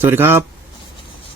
สวัสดีครับ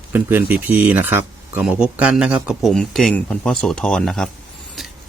เพื่อนเพื่อนพีพีนะครับ ก็มาพบกันนะครับกับผมเก่งพันพ่อโสธรนะครับ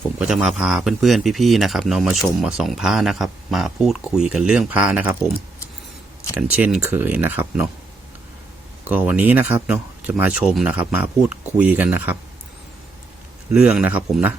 ผมก็จะมาพาเพื่อนเพื่อนพี่ๆนะครับนาะมาชมมาส่องผ้านะครับ มาพูดคุยกันเรื่องผ้านะครับ ผมกันเช่นเคยนะครับเนาะก็วันนี้นะครับเนาะจะมาชมนะครับ มาพูดคุยกันนะครับ เรื่องนะครับผมนะ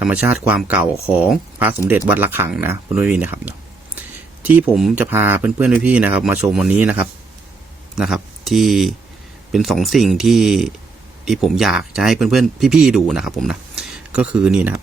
ธรรมชาติความเก่าของพระสมเด็จวัดระฆังนะเพื่อนนะครับเนาะ ที่ผมจะพาเพื่อนๆพี่ๆนะครับ มาชมวันนี้นะครับนะครับ ที่เป็นสองสิ่งที่ที่ผมอยากจะให้เพื่อนๆพี่ๆดูนะครับ ผมนะก็คือนี่นะครับ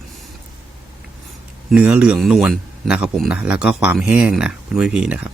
เนื้อเหลืองนวลนะครับผมนะแล้วก็ความแห้งนะเพื่อนๆพี่นะครับ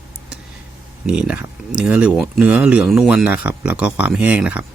นี่นะครับ เนื้อเหลืองเนื้อเหลืองนวลนะครับ แล้วก็ความแห้งนะครับ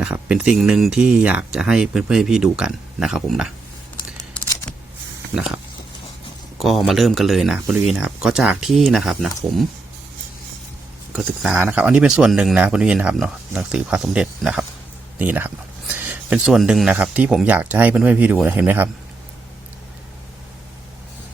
นะครับ เป็นสิ่งหนึ่งที่อยากจะให้เพื่อนๆพี่ดูกันนะครับ ผมนะนะครับ ก็มาเริ่มกันเลยนะพื่อนๆนะครับ ก็จากที่นะครับนะผม ก็ศึกษานะครับ อันนี้เป็นส่วนหนึ่งนะพื่อนๆนะครับเนาะหนังสือพระสมเด็จนะครับ นี่นะครับ เป็นส่วนหนึ่งนะครับ ที่ผมอยากจะให้เพื่อนๆพี่ดูนะเห็นไหมครับ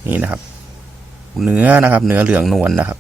นี่นะครับ เนื้อนะครับ เนื้อเหลืองนวลนะครับ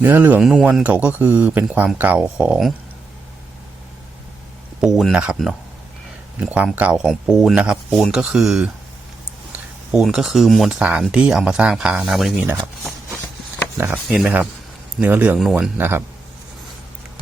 เนื้อเหลืองนวลเขาก็คือเป็นความเก่าของ ปูนนะครับเนาะเป็นความเก่าของปูนนะครับ ปูนก็คือ ปูนก็คือมวลสารที่เอามาสร้างพานะเพื่อนๆนะครับ นะครับ เห็นไหมครับ เนื้อเหลืองนวลนะครับ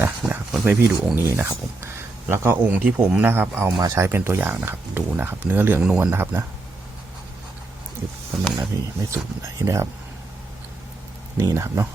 นะนะครับเพื่อนๆพี่ดูองค์นี้นะครับผมแล้วก็องค์ที่ผมนะครับ เอามาใช้เป็นตัวอย่างนะครับ ดูนะครับ เนื้อเหลืองนวลนะครับนะเป็นนึงนะพี่ไม่สูงนะเห็นไหมครับ นี่นะครับเนาะ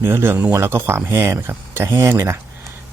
เนื้อเหลืองนวลแล้วก็ความแห้งนะครับ จะแห้งเลยนะ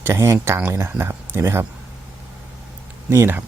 จะแห้งกลางเลยนะนะครับ เห็นไหมครับ นี่นะครับ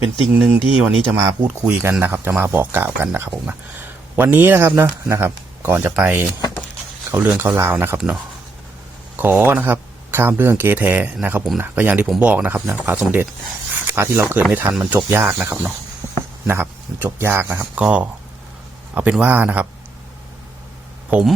เป็นสิ่งหนึ่งที่วันนี้จะมาพูดคุยกันนะครับ จะมาบอกกล่าวกันนะครับผมนะวันนี้นะครับเนาะนะครับ ก่อนจะไปเขาเรื่องเขาราวนะครับเนาะขอนะครับข้ามเรื่องเกแท้นะครับผมนะก็อย่างที่ผมบอกนะครับนะพระสมเด็จพระที่เราเกิดไม่ทันมันจบยากนะครับเนาะนะครับ มันจบยากนะครับ ก็เอาเป็นว่านะครับ ผม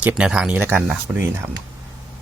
เก็บแนวทางนี้แล้วกันนะคุณวีนะครับ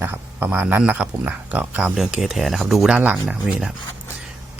นะครับ ประมาณนั้นนะครับ ผมนะก็ข้ามเรื่องเกแท้นะครับ ดูด้านหลังนะคุณวีนะครับ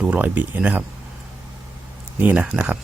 ดูรอยบีเห็นไหมครับ นี่นะนะครับ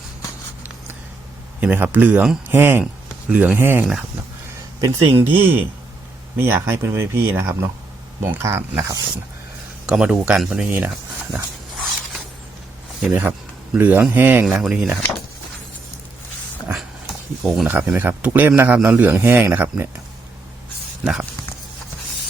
เห็นไหมครับ เหลืองแห้ง เหลืองแห้งนะครับเนาะเป็นสิ่งที่ไม่อยากให้เป็นพี่นะครับเนาะมองข้ามนะครับก็มาดูกันเพื่อนพี่นะครับนะเห็นไหมครับ เหลืองแห้งนะเพื่อนพี่นะครับอีกองนะครับเห็นไหมครับ ทุกเล่มนะครับนาะเหลืองแห้งนะครับ เนี่ยนะครับ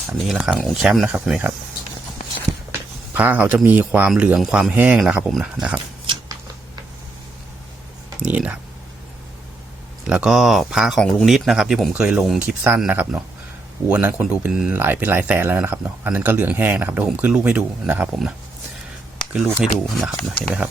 อันนี้ระฆังองค์แชมป์นะครับเห็นไหมครับ ผ้าเขาจะมีความเหลืองความแห้งนะครับ ผมนะนะครับ นี่นะครับ แล้วก็พระของลุงนิดนะครับ ที่ผมเคยลงคลิปสั้นนะครับเนาะวันนั้นคนดูเป็นหลายเป็นหลายแสนแล้วนะครับเนาะอันนั้นก็เหลืองแห้งนะครับเดี๋ยวผมขึ้นรูปให้ดูนะครับ ผมนะขึ้นรูปให้ดูนะครับเห็นไหมครับ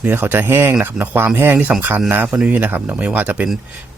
เนื้อเขาจะแห้งนะครับนะความแห้งที่สำคัญนะเพื่นี่นะครับเนาะไม่ว่าจะเป็น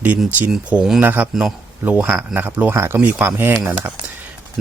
ดินจินผงนะครับเนาะโลหะนะครับ โลหะก็มีความแห้งนะครับ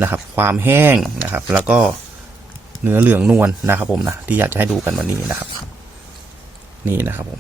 นะครับ ความแห้งนะครับ แล้วก็ เนื้อเหลืองนวลนะครับผมนะที่อยากจะให้ดูกันวันนี้นะครับ นี่นะครับผม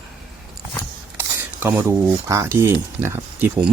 ก็มาดูพระที่นะครับ ที่ผม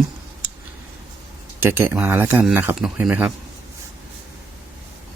แกะมาแล้วกันนะครับเนาะเห็นไหมครับ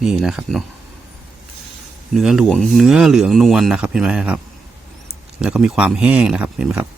นี่นะครับเนาะเนื้อหลวงเนื้อเหลืองนวลนะครับเห็นไหมครับ แล้วก็มีความแห้งนะครับเห็นไหมครับ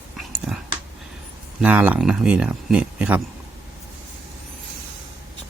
หน้าหลังนะนี่นะครับนี่นะครับ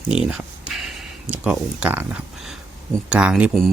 นี่นะครับ แล้วก็องค์กลางนะครับ องค์กลางนี่ผม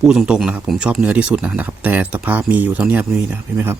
พูดตรงๆนะครับ ผมชอบเนื้อที่สุดนะครับ แต่สภาพมีอยู่เท่านี้พี่นะครับเห็นไหมครับ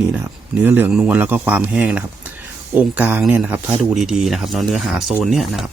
นี่นะครับ เนื้อเหลืองนวลแล้วก็ความแห้งนะครับ องค์กลางเนี่ยนะครับ ถ้าดูดีๆนะครับเนาะเนื้อหาโซนเนี่ยนะครับ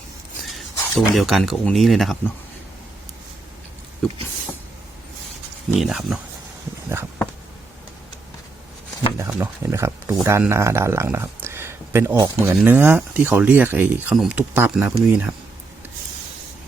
โซนเดียวกันกับองค์นี้เลยนะครับเนาะนี่นะครับเนาะนะครับนี่นะครับเนาะเห็นไหมครับดูด้านหน้าด้านหลังนะครับ เป็นออกเหมือนเนื้อที่เขาเรียกไอ้ขนมตุ๊บตับนะพื่อนๆนะครับ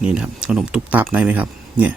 นี่นะครับ ขนมตุ๊บตับได้ไหมครับ เนี่ย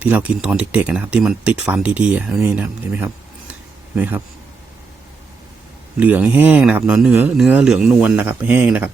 ที่เรากินตอนเด็กๆนะครับ ที่มันติดฟันดีๆนี่นะเห็นไหมครับเห็นไหมครับ เหลืองแห้งนะครับเนาะเนื้อเนื้อเหลืองนวลนะครับ แห้งนะครับ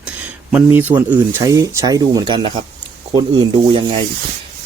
มันมีส่วนอื่นใช้ใช้ดูเหมือนกันนะครับ คนอื่นดูยังไง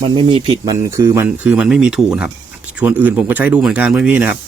มันไม่มีผิดมันคือมันคือมันไม่มีถูกนะครับส่วนอื่นผมก็ใช้ดูเหมือนกันเพื่อนพี่นะครับ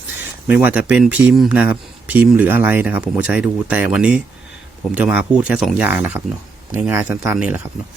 ไม่ว่าจะเป็นพิมพ์นะครับ พิมพ์หรืออะไรนะครับ ผมก็ใช้ดูแต่วันนี้ ผมจะมาพูดแค่สองอย่างนะครับเนาะง่ายๆสั้นๆนี่แหละครับเนาะ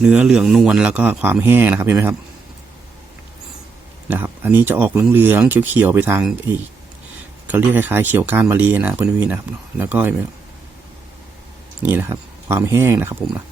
เนื้อเหลืองนวลแล้วก็ความแห้งนะครับเห็นไหมครับ นะครับ อันนี้จะออกเหลืองๆเขียวๆไปทางอีกเขาเรียกคล้ายๆเขียวก้านมะลินะเพื่อนพี่นะครับ แล้วก็เห็นไหมนี่นะครับ ความแห้งนะครับ ผมนะ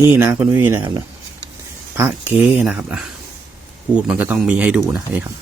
นี่นะคุณพี่นะครับนะพระเก้นะครับนะพูดมันก็ต้องมีให้ดูนะนี่ครับ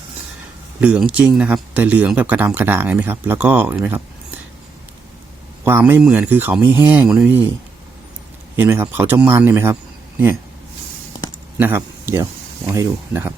เหลืองจริงนะครับ แต่เหลืองแบบกระดำกระด่างเห็นไหมครับ แล้วก็เห็นไหมครับ ความไม่เหมือนคือเขาไม่แห้งคุณพี่เห็นไหมครับ เขาจะมันเห็นไหมครับ เนี่ยนะครับ เดี๋ยวลองให้ดูนะครับ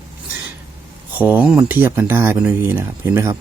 ของมันเทียบกันได้เป็นวีนะครับ เห็นไหมครับ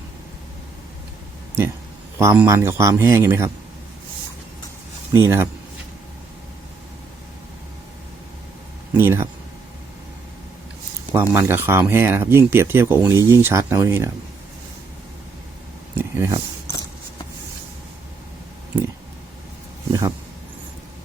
เนี่ย ความมันกับความแห้งเห็นไหมครับ นี่นะครับ นี่นะครับ ความมันกับความแห้งนะครับ ยิ่งเปรียบเทียบกับองค์นี้ยิ่งชัดนะพี่นะครับนี่เห็นไหมครับนี่เห็นไหมครับ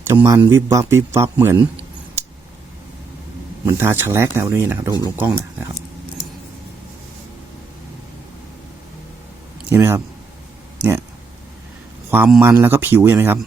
จะมันวิบวับวิบวับเหมือน เหมือนทาชแลกนะพี่นะครับดี๋ยวผมลงกล้องนะนะครับเห็นไหมครับ เนี่ย ความมันแล้วก็ผิวเห็นไหมครับ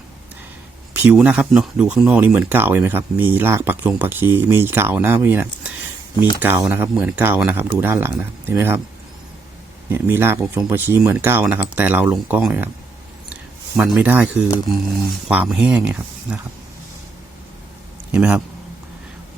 ผิวนะครับเนาะดูข้างนอกนี่เหมือนเก่าเห็นไหมครับ มีรากปักยงปักชีมีเก่านะพี่นะมีเก่านะครับ เหมือนเก่านะครับ ดูด้านหลังนะเห็นไหมครับ เนี่ยมีรากปักยงปักชีเหมือนเก่านะครับ แต่เราลงกล้องนะครับ มันไม่ได้คือความแห้งไงครับนะครับ เห็นไหมครับ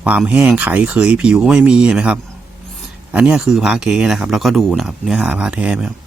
ความแห้งไขเขยผิวก็ไม่มีเห็นไหมครับ อันนี้คือพาเกนะครับ แล้วก็ดูนะครับ เนื้อหาพาแท้ไหมครับ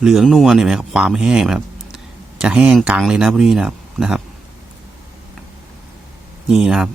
เหลืองนวลเห็นไหมครับ ความแห้งนะครับ จะแห้งกังเลยนะพวกนี้นะครับนะครับ นี่นะครับ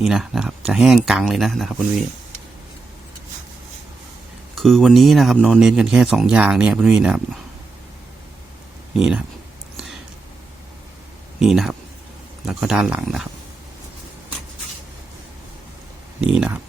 นี่นะนะครับ จะแห้งกังเลยนะนะครับคุณพี่คือวันนี้นะครับนอนเน้นกันแค่สองอย่างเนี่ยคุณพี่นะครับ นี่นะครับ นี่นะครับ แล้วก็ด้านหลังนะครับ นี่นะครับ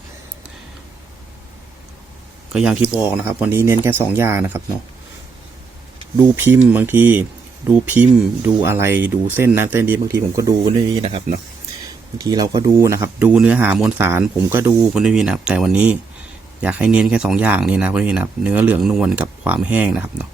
ก็อย่างที่บอกนะครับ วันนี้เน้นแค่สองอย่างนะครับเนาะดูพิมพ์บางที ดูพิมพ์ ดูอะไรดูเส้นนะเส้นนี้บางทีผมก็ดูบนนี้นะครับเนาะบางทีเราก็ดูนะครับ ดูเนื้อหามวลสาร ผมก็ดูบนนี้นะครับ แต่วันนี้อยากให้เน้นแค่สองอย่างนี้นะบนนี้นะครับ เนื้อเหลืองนวลกับความแห้งนะครับเนาะ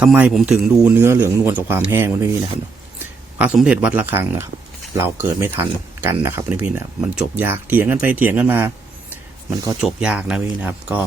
ทำไมผมถึงดูเนื้อเหลืองนวลกับความแห้งบนนี้นะครับเนาะพระสมเด็จวัดระฆังนะครับ เราเกิดไม่ทันกันนะครับนี่พี่นะมันจบยากเถียงกันไปเถียงกันมา มันก็จบยากนะพี่นะครับ ก็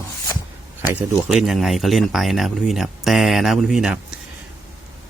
ใครสะดวกเล่นยังไงก็เล่นไปนะพี่นะครับ แต่นะพี่นะครับ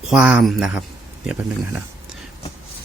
ความนะครับ เดี๋ยวแป๊บนึงนะนะ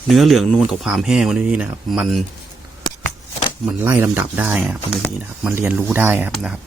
เนื้อเหลืองนวลกับความแห้งวันนี้นะครับ มัน มันไล่ลำดับได้ครับวันนี้นะครับ มันเรียนรู้ได้ครับนะครับ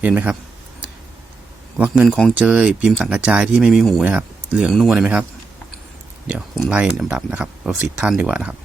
เห็นไหมครับวักเงินของเจยพิมพ์สังกระจายที่ไม่มีหูนะครับ เหลืองนวลเห็นไหมครับ เดี๋ยวผมไล่ลำดับนะครับเอาสิทธิ์ท่านดีกว่านะครับ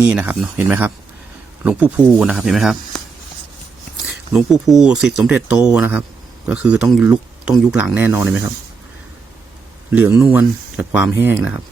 นี่นะครับเนาะเห็นไหมครับหลวงปู่ภูนะครับ เห็นไหมครับหลวงปู่ภูสิทธิ์สมเด็จโตนะครับ ก็คือต้องลุกต้องยุคหลังแน่นอนเลยไหมครับ เหลืองนวลกับความแห้งนะครับ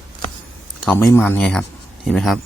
เขาไม่มันไงครับ เห็นไหมครับ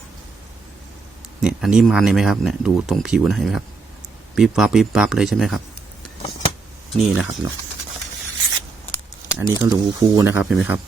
เนี่ย อันนี้มันเห็นไหมครับเนี่ยดูตรงผิวนะเห็นไหมครับปิ๊บปั๊บปิ๊บปั๊บเลยใช่ไหมครับ นี่นะครับเนาะอันนี้ก็หลวงปู่ภูนะครับเห็นไหมครับ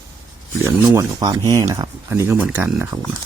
เหลืองนวลกับความแห้งนะครับ อันนี้ก็เหมือนกันนะครับผมนะ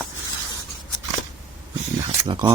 นะครับ แล้วก็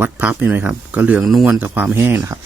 วัดพับเห็นไหมครับ ก็เหลืองนวลกับความแห้งนะครับ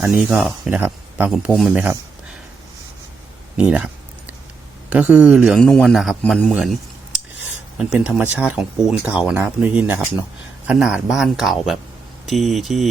อันนี้ก็เห็นนะครับปลาขุนพรมเห็นไหมครับ นี่นะครับ ก็คือเหลืองนวลนะครับ มันเหมือน มันเป็นธรรมชาติของปูนเก่านะเพื่อนๆนะครับเนาะขนาดบ้านเก่าแบบที่ที่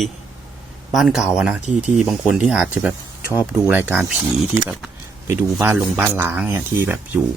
บ้านเก่าอะนะที่ที่บางคนที่อาจจะแบบชอบดูรายการผีที่แบบไปดูบ้านลงบ้านล้างเนี่ยที่แบบอยู่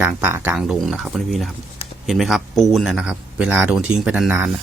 กลางป่ากลางดงนะครับพื่นๆนะครับ เห็นไหมครับ ปูนนะครับ เวลาโดนทิ้งไปนานๆนะ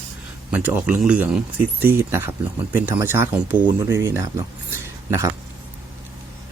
มันจะออกเหลืองๆซีดๆนะครับเนาะมันเป็นธรรมชาติของปูนพื่นๆนะครับเนาะนะครับ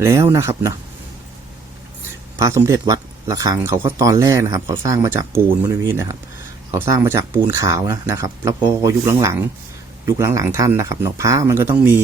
แล้วนะครับเนาะพระสมเด็จวัดระฆังเขาก็ตอนแรกนะครับ เขาสร้างมาจากปูนมันนี่นะครับ เขาสร้างมาจากปูนขาวนะนะครับ แล้วพอยุคหลังๆยุคหลังๆท่านนะครับเนาะพระมันก็ต้องมี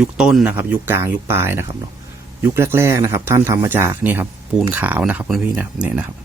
ยุคต้นนะครับ ยุคกลางยุคปลายนะครับเนาะยุคแรก ๆนะครับ ท่านทำมาจากนี่ครับ ปูนขาวนะครับคุณพี่นะเนี่ยนะครับ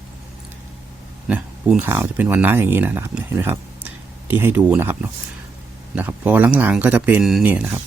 นะปูนขาวจะเป็นวันน้าอย่างนี้นะครับเห็นไหมครับ ที่ให้ดูนะครับเนาะนะครับพอหลังๆก็จะเป็นเนี่ยนะครับ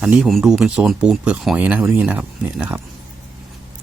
อันนี้ผมดูเป็นโซนปูนเปลือกหอยนะครับนี่นะครับเนี่ยนะครับ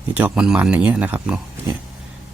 นี่จอกมันๆอย่างเงี้ยนะครับเนาะเนี่ย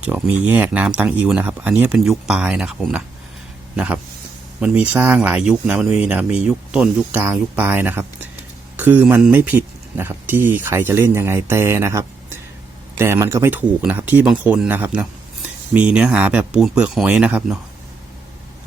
จอกมีแยกน้ำตั้งอิวนะครับ อันนี้เป็นยุคปลายนะครับผมนะนะครับ มันมีสร้างหลายยุคนะมันมีนะมียุคต้นยุคกลางยุคปลายนะครับ คือมันไม่ผิดนะครับ ที่ใครจะเล่นยังไงแต่นะครับ แต่มันก็ไม่ถูกนะครับ ที่บางคนนะครับเนาะมีเนื้อหาแบบปูนเปลือกหอยนะครับเนาะ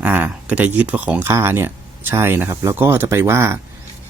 อ่า ก็จะยึดว่าของข้าเนี่ย ใช่นะครับ แล้วก็จะไปว่า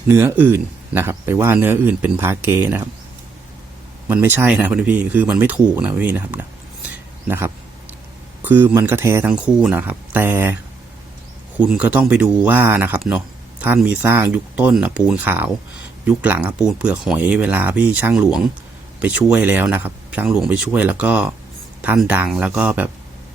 เนื้ออื่นนะครับ ไปว่าเนื้ออื่นเป็นพาเกนะครับ มันไม่ใช่นะพี่ๆคือมันไม่ถูกนะพี่นะครับนะนะครับ คือมันก็แท้ทั้งคู่นะครับ แต่คุณก็ต้องไปดูว่านะครับเนาะท่านมีสร้างยุคต้นอะปูนขาว ยุคหลังอะปูนเปลือกหอยเวลาพี่ช่างหลวง ไปช่วยแล้วนะครับ ช่างหลวงไปช่วยแล้วก็ท่านดังแล้วก็แบบ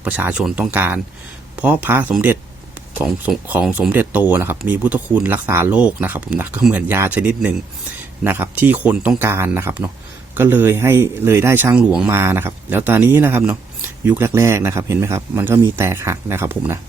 ประชาชนต้องการ เพราะพระสมเด็จของของสมเด็จโตนะครับ มีพุทธคุณรักษาโรคนะครับ ผมนะก็เหมือนยาชนิดหนึ่งนะครับ ที่คนต้องการนะครับเนาะก็เลยให้เลยได้ช่างหลวงมานะครับ แล้วตอนนี้นะครับเนาะยุคแรก ๆนะครับ เห็นไหมครับ มันก็มีแตกหักนะครับ ผมนะ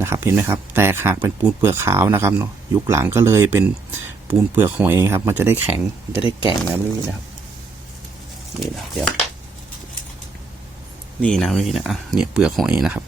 นะครับ เห็นไหมครับ แตกหักเป็นปูนเปลือกขาวนะครับเนาะยุคหลังก็เลยเป็นปูนเปลือกหอยครับ มันจะได้แข็งจะได้แก่งนะนี่นะครับ นี่นะเดี๋ยวนี่นะพี่นะอะเนี่ยเปลือกหอยนะครับ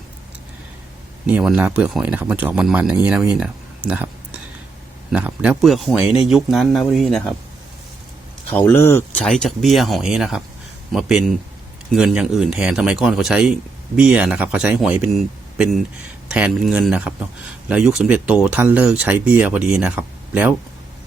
เนี่ยวันนาเปลือกหอยนะครับ มันจะออกมันๆอย่างนี้นะพี่นะนะครับ นะครับ แล้วเปลือกหอยในยุคนั้นนะพี่นะครับ เขาเลิกใช้จากเบี้ยหอยนะครับ มาเป็นเงินอย่างอื่นแทนสมัยก่อนเขาใช้เบี้ยนะครับ เขาใช้หอยเป็นเป็นแทนเป็นเงินนะครับเนาะแล้วยุคสมเด็จโตท่านเลิกใช้เบี้ยพอดีนะครับ แล้ว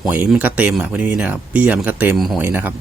หอยมันก็เต็มอะพอดีนะครับเบี้ยมันก็เต็มหอยนะครับ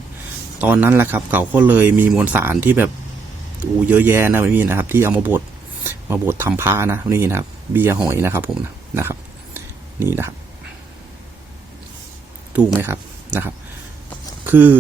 ตอนนั้นแหละครับ เขาก็เลยมีมวลสารที่แบบอูเยอะแยะนะพี่นะครับ ที่เอามาบดมาบดทำผ้านะนี่นะครับ เบียร์หอยนะครับ ผมนะนะครับ นี่นะครับถูกไหมครับนะครับ คือ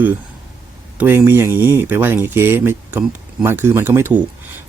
ตัวเองมีอย่างนี้ไปว่าอย่างนี้เก๊ไม่ก็มันคือมันก็ไม่ถูก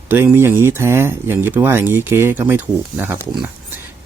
ตัวเองมีอย่างนี้แท้อย่างนี้ไปว่าอย่างนี้เก๊ก็ไม่ถูกนะครับ ผมนะ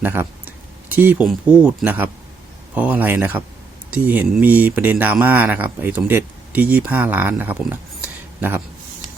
นะครับ ที่ผมพูดนะครับ เพราะอะไรนะครับ ที่เห็นมีประเด็นดราม่านะครับ ไอ้สมเด็จ ที่ยี่ห้าล้านนะครับ ผมนะนะครับ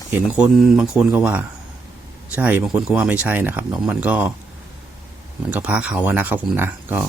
เห็นคนบางคนก็ว่า ใช่บางคนก็ว่าไม่ใช่นะครับเนาะมันก็ มันก็พาเขาอะนะครับ ผมนะก็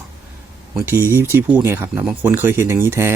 บางทีที่ที่พูดเนี่ยครับนะบางคนเคยเห็นอย่างนี้แท้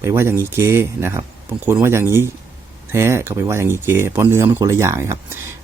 ไปว่าอย่างนี้เก๊นะครับ บางคนว่าอย่างนี้แท้ก็ไปว่าอย่างนี้เก๊เพราะเนื้อมันคนละอย่างครับ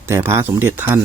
แต่พระสมเด็จท่าน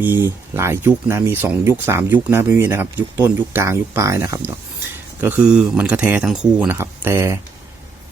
มีหลายยุคนะ มีสองยุคสามยุคนะพี่มีนะครับ ยุคต้นยุคกลางยุคปลายนะครับเนาะก็คือมันก็แท้ทั้งคู่นะครับ แต่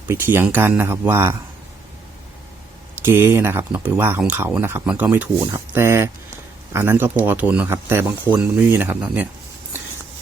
ไปเถียงกันนะครับว่าเก๊นะครับเนาะไปว่าของเขานะครับ มันก็ไม่ถูกนะครับ แต่อันนั้นก็พอทนนะครับ แต่บางคนมันไม่มีนะครับเนาะเนี่ย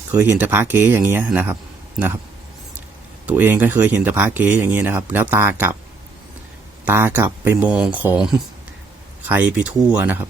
เคยเห็นแต่พระเก๊อย่างเงี้ยนะครับนะครับ ตัวเองก็เคยเห็นแต่พระเก๊อย่างเงี้ยนะครับ แล้วตากลับ ตากลับไปมองของใครไปทั่วนะครับ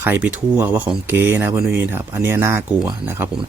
ใครไปทั่วว่าของเก๊นะเพื่อนๆนะครับ อันเนี้ยน่ากลัวนะครับ ผม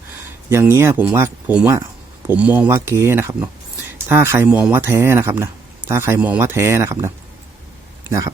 อย่างเงี้ยผมว่าผมว่า ผมมองว่าเก๊นะครับเนาะ ถ้าใครมองว่าแท้นะครับนะถ้าใครมองว่าแท้นะครับนะนะครับ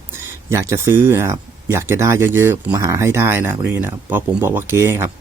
อยากจะซื้อนะครับอยากจะได้เยอะๆผมมาหาให้ได้นะพื่อนะครับเพราะผมบอกว่าเก๊ครับ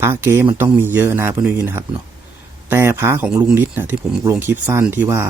พระเก๊มันต้องมีเยอะนะพื่อนๆนะครับเนาะแต่พระของลุงนิดนะที่ผมลงคลิปสั้นที่ว่า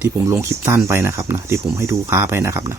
ที่ผมลงคลิปสั้นไปนะครับนะที่ผมให้ดูพระไปนะครับนะ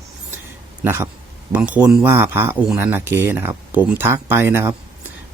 นะครับ บางคนว่าพระองค์นั้นนะเก๊นะครับ ผมทักไปนะครับ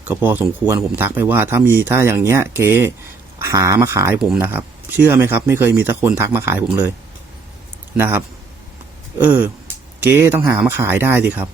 ก็พอสมควรผมทักไปว่าถ้ามีถ้าอย่างเงี้ยเก๊หามาขายผมนะครับ เชื่อไหมครับ ไม่เคยมีสักคนทักมาขายผมเลยนะครับ เออ เก๊ต้องหามาขายได้สิครับ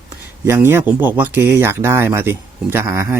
อย่างเงี้ยผมบอกว่าเก๊อยากได้มาสิผมจะหาให้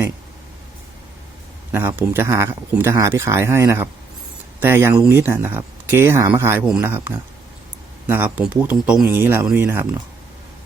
นะครับ ผมจะหา ผมจะหาไปขายให้นะครับ แต่อย่างลุงนิดนะนะครับ เก๊หามาขายผมนะครับนะนะครับ ผมพูดตรงๆอย่างนี้แหละวันนี้นะครับเนาะ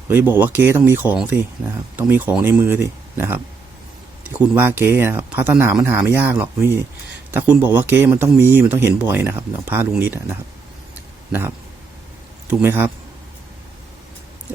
เฮ้ยบอกว่าเก๊ต้องมีของสินะครับ ต้องมีของในมือสินะครับ ที่คุณว่าเก๊นะครับพัฒนามันหาไม่ยากหรอกพี่ ถ้าคุณบอกว่าเก๊มันต้องมีมันต้องเห็นบ่อยนะครับพระลุงนิดนะครับนะครับ ถูกไหมครับ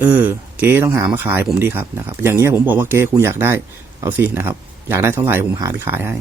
เออ เก๊ต้องหามาขายผมดีครับนะครับ อย่างเงี้ยผมบอกว่าเก๊คุณอยากได้ เอาสินะครับ อยากได้เท่าไหร่ผมหาไปขายให้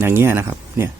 อย่างเงี้ยนะครับ เนี่ย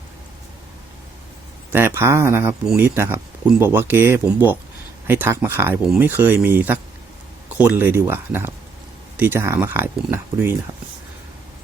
แต่พระนะครับลุงนิดนะครับ คุณบอกว่าเก๊ผมบอกให้ทักมาขายผมไม่เคยมีสักคนเลยดีกว่านะครับ ที่จะหามาขายผมนะพี่วีนะครับ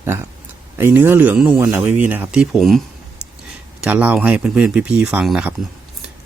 นะครับ ไอเนื้อเหลืองนวลนะพี่วีนะครับ ที่ผมจะเล่าให้เพื่อนๆพี่ๆฟังนะครับ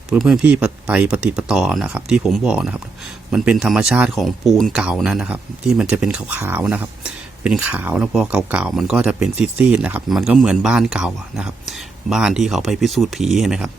เพื่อนๆพี่ไปปฏิปต่อนะครับ ที่ผมบอกนะครับ มันเป็นธรรมชาติของปูนเก่านะนะครับ ที่มันจะเป็นขาวๆนะครับ เป็นขาวแล้วพอเก่าๆมันก็จะเป็นซีดๆนะครับ มันก็เหมือนบ้านเก่านะครับ บ้านที่เขาไปพิสูจน์ผีเห็นไหมครับ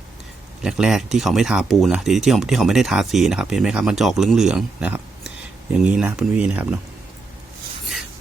แรกๆที่เขาไม่ทาปูนนะที่ที่เขาที่เขาไม่ได้ทาสีนะครับ เห็นไหมครับ มันจะออกเหลืองๆนะครับ อย่างนี้นะเพื่อนพี่นะครับเนาะ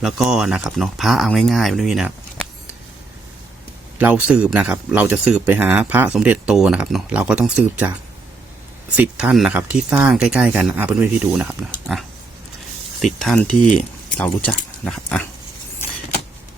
แล้วก็นะครับเนาะพระเอาง่ายๆเพื่อนพี่นะครับ เราสืบนะครับ เราจะสืบไปหาพระสมเด็จโตนะครับเนาะเราก็ต้องสืบจากสิทธิ์ท่านนะครับ ที่สร้างใกล้ๆกันนะอะเพื่อนๆที่ดูนะครับนะอะสิทธิ์ท่านที่เรารู้จักนะครับอะ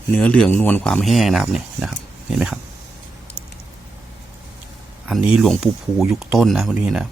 เนื้อเหลืองนวลความแห้งนะครับเนี่ยนะครับ เห็นไหมครับ อันนี้หลวงปู่ภูยุคต้นนะเพื่อนๆนะ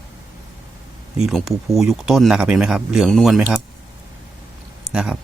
นี่หลวงปู่ภูยุคต้นนะครับเห็นไหมครับ เหลืองนวลไหมครับนะครับ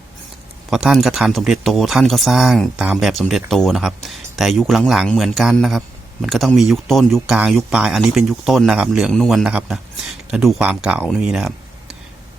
เพราะท่านก็ทันสมเด็จโตท่านก็สร้างตามแบบสมเด็จโตนะครับ แต่ยุคหลังๆเหมือนกันนะครับ มันก็ต้องมียุคต้น ยุคกลางยุคปลาย อันนี้เป็นยุคต้นนะครับ เหลืองนวลนะครับนะแล้วดูความเก่านี่นะครับ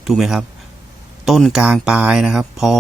ดูไหมครับ ต้นกลางปลายนะครับ พอ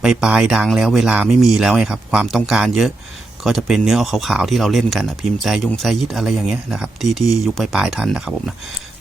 ไปปลายดังแล้วเวลาไม่มีแล้วไงครับ ความต้องการเยอะก็จะเป็นเนื้อเอาขาวๆที่เราเล่นกันนะพิมพ์ใจยงใจยิดอะไรอย่างเงี้ยนะครับ ที่ที่ยุคปลายปลายๆทันนะครับผมนะ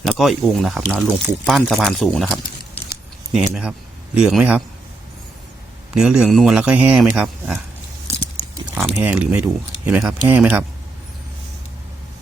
แล้วก็อีกองค์นะครับนะหลวงปู่ปั้นสะพานสูงนะครับเนี่ยเห็นไหมครับ เหลืองไหมครับ เนื้อเหลืองนวลแล้วก็แห้งไหมครับ อะ ความแห้งหรือไม่ดูเห็นไหมครับ แห้งไหมครับ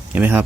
เห็นไหมครับ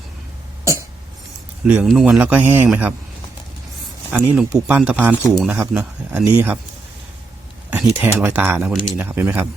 เหลืองนวลแล้วก็แห้งไหมครับ อันนี้หลวงปู่ปั้นสะพานสูงนะครับเนาะอันนี้ครับ อันนี้แทนรอยตานะคุณพี่นะครับเห็นไหมครับ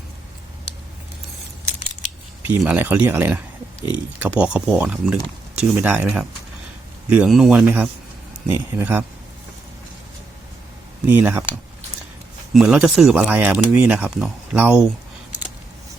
พิมพ์อะไรเขาเรียกอะไรนะไอ้กระบอกกระบอกนะครับนึกชื่อไม่ได้ไหมครับ เหลืองนวลไหมครับ นี่เห็นไหมครับ นี่นะครับ เหมือนเราจะสืบอะไรอะคุณพี่นะครับเนาะเรา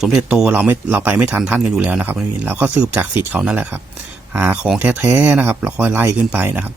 สมเด็จโตเราไม่เราไปไม่ทันท่านกันอยู่แล้วนะครับคุณพี่เราก็สืบจากสิทธิ์เขานั่นแหละครับ หาของแท้ๆนะครับ เราค่อยไล่ขึ้นไปนะครับ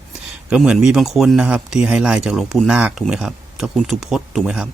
ก็เหมือนมีบางคนนะครับ ที่ให้ไล่จากหลวงปู่นาคถูกไหมครับเจ้าคุณสุพจน์ถูกไหมครับ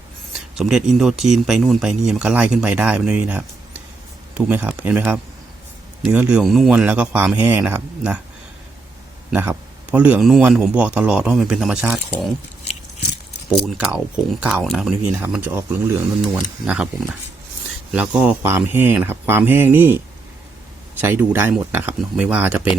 สมเด็จอินโดจีนไปนู่นไปนี่มันก็ไล่ขึ้นไปได้คุณพี่นะครับถูกไหมครับ เห็นไหมครับ เนื้อเหลืองนวลแล้วก็ความแห้งนะครับนะนะครับ เพราะเหลืองนวลผมบอกตลอดว่ามันเป็นธรรมชาติของ ปูนเก่าผงเก่านะคุณพี่นะครับ มันจะออกเหลืองเหลืองๆนวลๆนะครับ ผมนะแล้วก็ความแห้งนะครับ ความแห้งนี่ใช้ดูได้หมดนะครับเนาะไม่ว่าจะเป็น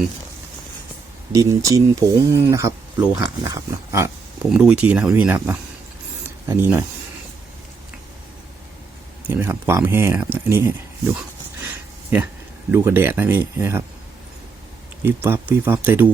ดินจินผงนะครับ โลหะนะครับเนาะอะผมดูอีกทีนะครับคุณพี่นะครับนะอันนี้หน่อยเห็นไหมครับความแห้งนะครับ อันนี้ดู เนี่ย ดูกระแดดนะพี่เห็นะครับวิบวับวิบวับแต่ดู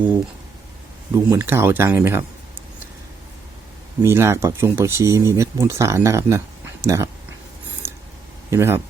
ดูเหมือนเก่าจังเห็นไหมครับ มีรากปักชงปักชี มีเม็ดมวลสารนะครับนะนะครับ เห็นไหมครับ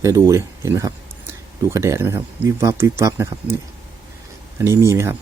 เดี๋ยวดูดิเห็นไหมครับ ดูกระแดดไหมครับ วิบวับวิบวับนะครับนี่อันนี้มีไหมครับ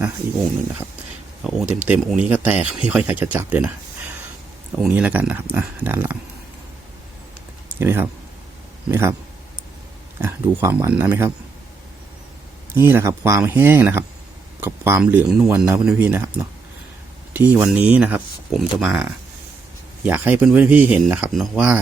อะอีกองหนึ่งนะครับเอาองค์เต็มๆองค์นี้ก็แตกไม่ค่อยอยากจะจับเลยนะองค์นี้แล้วกันนะครับอะด้านหลัง เห็นไหมครับไหมครับอะดูความมันนะไหมครับ นี่แหละครับ ความแห้งนะครับ กับความเหลืองนวลนะเพื่อนพี่นะครับเนาะ ที่วันนี้นะครับ ผมจะมา อยากให้เพื่อนๆพี่เห็นนะครับเนาะว่า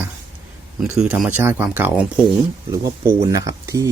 มันคือธรรมชาติความเก่าของผงหรือว่าปูนนะครับที่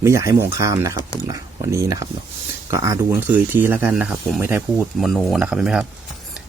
ไม่อยากให้มองข้ามนะครับ ผมนะวันนี้นะครับเนาะก็อาดูหนังสืออีกทีแล้วกันนะครับ ผมไม่ได้พูดมโนนะครับเห็นไหมครับ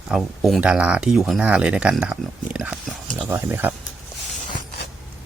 เอาองค์ดาราที่อยู่ข้างหน้าเลยด้วยกันนะครับเนาะนี่นะครับเนาะแล้วก็เห็นไหมครับ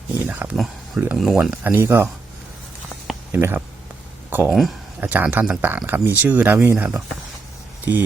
นี่นะครับเนาะเหลืองนวลอันนี้ก็เห็นไหมครับ ของอาจารย์ท่านต่าง ๆ นะครับ มีชื่อนะพี่นะครับเนาะที่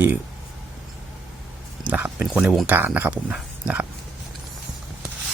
นะครับ เป็นคนในวงการนะครับผมนะนะครับ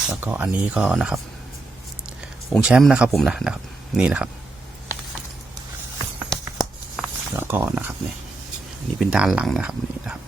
แล้วก็อันนี้ก็นะครับ องค์แชมป์นะครับผมนะนะครับ นี่นะครับ แล้วก็นะครับนี่นนี่เป็นด้านหลังนะครับนี่นะครับ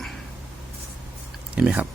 เห็นไหมครับ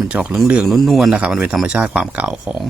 มันจะออกเหลืองๆนวลๆนะครับ มันเป็นธรรมชาติความเก่าของ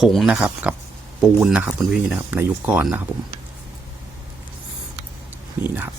ผงนะครับ กับปูนนะครับคุณพี่นะครับ ในยุคก่อนนะครับผม นี่นะครับ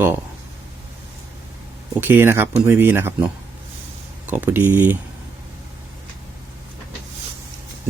ก็ โอเคนะครับเพื่อนพี่นะครับเนาะก็พอดี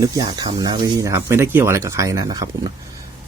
นึกอยากทำนะพี่นะครับ ไม่ได้เกี่ยวอะไรกับใครนะนะครับ ผมนะ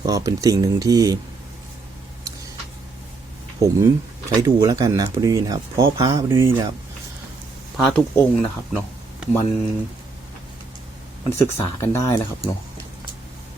ก็เป็นสิ่งหนึ่งที่ ผมใช้ดูแล้วกันนะพื่อนพี่นะครับ เพราะพระพื่อนพี่นะครับพระทุกองค์นะครับเนาะมันมันศึกษากันได้นะครับเนาะ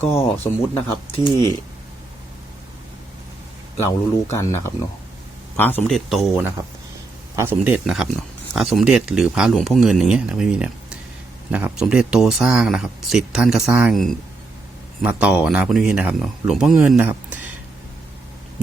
ก็สมมุตินะครับที่ เรารู้ๆกันนะครับเนาะพระสมเด็จโตนะครับ ระสมเด็จนะครับเนาะพระสมเด็จหรือพระหลวงพ่อเงินอย่างเงี้ยนะไม่มีเนี่ยนะครับ สมเด็จโตสร้างนะครับสิทธิ์ท่านก็สร้างมาต่อนะพวกนี้นะครับเนาะหลวงพ่อเงินนะครับ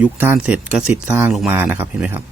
ยุคท่านเสร็จก็สิทธิ์สร้างลงมานะครับ เห็นไหมครับ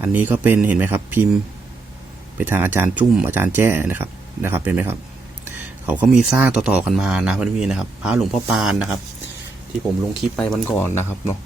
อันนี้ก็เป็นเห็นไหมครับ พิมพ์ไปทางอาจารย์จุ้มอาจารย์แจ้นะครับนะครับเป็นไหมครับ เขาก็มีสร้างต่อๆกันมานะพี่พี่นะครับ พระหลวงพ่อปานนะครับ ที่ผมลงคลิปไปวันก่อนนะครับเนาะ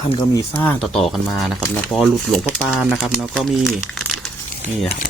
ท่านก็มีสร้างต่อๆกันมานะครับนะพอหลุดหลวงพ่อปานนะครับเนาะก็มีนี่นะครับ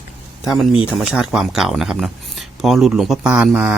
ถ้ามันมีธรรมชาติความเก่านะครับเนาะพอหลุดหลวงพ่อปานมา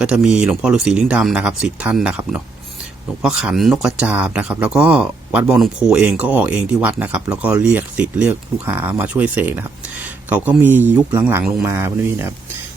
ก็จะมีหลวงพ่อฤาษีลิงดำนะครับสิทธิ์ท่านนะครับเนาะหลวงพ่อขันนกกระจาบนะครับ แล้วก็วัดบองนงโพเองก็ออกเองที่วัดนะครับ แล้วก็เรียกสิทธิ์เรียกลูกหามาช่วยเสกนะครับเขาก็มียุคหลังๆลงมาพี่นะครับ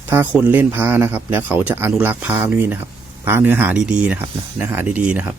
ถ้าคนเล่นพระนะครับ แล้วเขาจะอนุรักษ์พระนี่นะครับพระเนื้อหาดีๆนะครับเนื้อหาดีๆนะครับ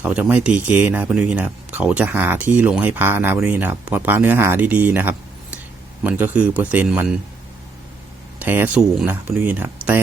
เขาจะไม่ตีเกนะพื่อนๆนะครับ เขาจะหาที่ลงให้พระนะพื่อนๆนะครับพอพระเนื้อหาดีๆนะครับ มันก็คือเปอร์เซ็นต์มันแท้สูงนะพื่อนๆนะครับ แต่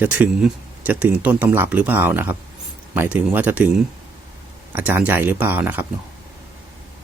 จะถึงจะถึงต้นตำรับหรือเปล่านะครับ หมายถึงว่าจะถึงอาจารย์ใหญ่หรือเปล่านะครับเนาะ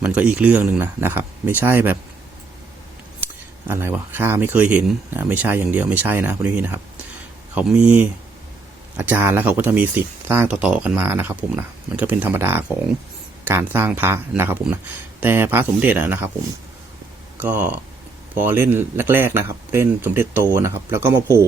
มันก็อีกเรื่องหนึ่งนะนะครับ ไม่ใช่แบบ อะไรวะข้าไม่เคยเห็นนะไม่ใช่อย่างเดียวไม่ใช่นะพื่อนๆนะครับ เขามี อาจารย์แล้วเขาก็จะมีสิทธิ์สร้างต่อๆกันมานะครับ ผมนะมันก็เป็นธรรมดาของการสร้างพระนะครับ ผมนะแต่พระสมเด็จนะครับ ผม ก็พอเล่นแรก ๆนะครับ เล่นสมเด็จโตนะครับ แล้วก็มาโผล่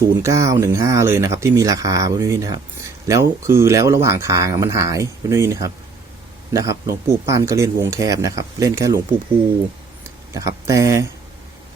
ศูนย์เก้าหนึ่งห้าเลยนะครับ ที่มีราคาเพื่อนๆนะครับ แล้วคือแล้วระหว่างทางมันหายเพื่อนๆนะครับนะครับหลวงปู่ปั้นก็เล่นวงแคบนะครับ เล่นแค่หลวงปู่ภูนะครับ แต่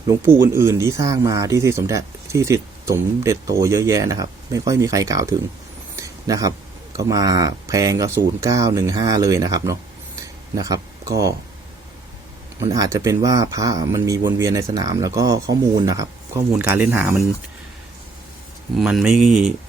หลวงปู่อื่นๆที่สร้างมาที่สิสมเด็จที่สิทธิ สมเด็จโตเยอะแยะนะครับ ไม่ค่อยมีใครกล่าวถึงนะครับ ก็มาแพงก็ศูนย์เก้าหนึ่งห้าเลยนะครับเนาะนะครับ ก็ มันอาจจะเป็นว่าพระมันมีวนเวียนในสนาม แล้วก็ข้อมูลนะครับ ข้อมูลการเล่นหามันมันไม่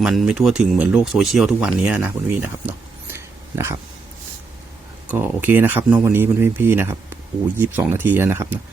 มันไม่ทั่วถึงเหมือนโลกโซเชียลทุกวันนี้นะคุณพี่นะครับเนาะนะครับ ก็โอเคนะครับเนอกวันนี้เพื่อนๆพี่นะครับโอ้ยี่สิบสองนาทีแล้วนะครับนะ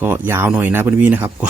ก็ยาวหน่อยนะเพื่อนๆนะครับก็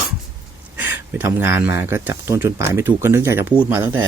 ไปทำงานมาก็จับต้นจนปลายไม่ถูกก็นึกอยากจะพูดมาตั้งแต่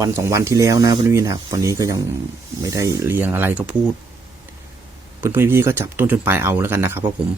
วันสองวันที่แล้วนะพื่อนๆนครับวันนี้ก็ยังไม่ได้เรียงอะไรก็พูดเพื่อนๆพี่ก็จับต้นจนปลายเอาแล้วกันนะครับเพราะผม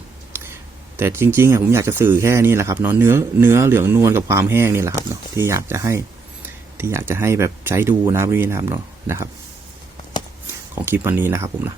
แต่จริงๆอะผมอยากจะสื่อแค่นี้แหละครับเนาะเนื้อเนื้อเหลืองนวลกับความแห้งนี่แหละครับเนาะที่อยากจะให้ ที่อยากจะให้แบบใช้ดูนะพื่อนๆนครับเนาะนะครับ ของคลิปวันนี้นะครับ ผมนะ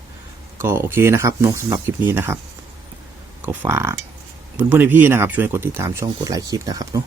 ก็โอเคนะครับเนอะสำหรับคลิปนี้นะครับ ก็ฝาก เพื่อนๆพี่นะครับ ช่วยกดติดตามช่องกดไลค์คลิปนะครับเนาะ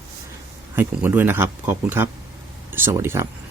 ให้ผมกันด้วยนะครับ ขอบคุณครับ สวัสดีครับ